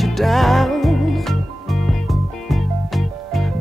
you down,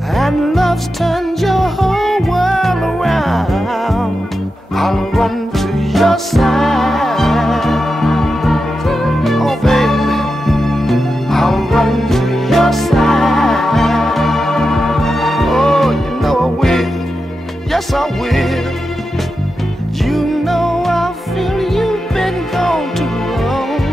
and love's turned your heart.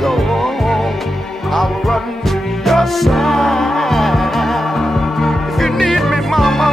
go on, I'll run to your side. If you need me, Mama,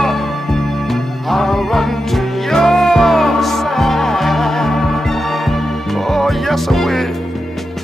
I'll run to your side. Oh, yes, I will.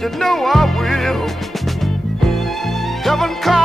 You know I will. Heaven come.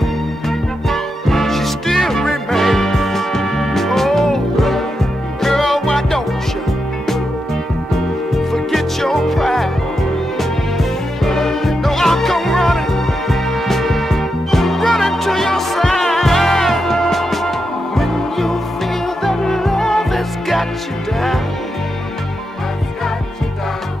got you down. Life's got you down.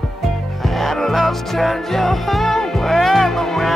And love's turned your whole world around.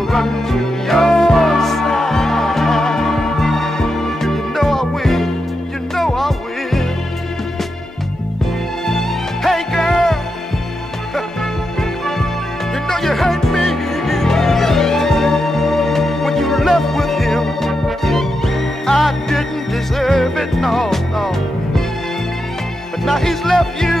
now he's left you.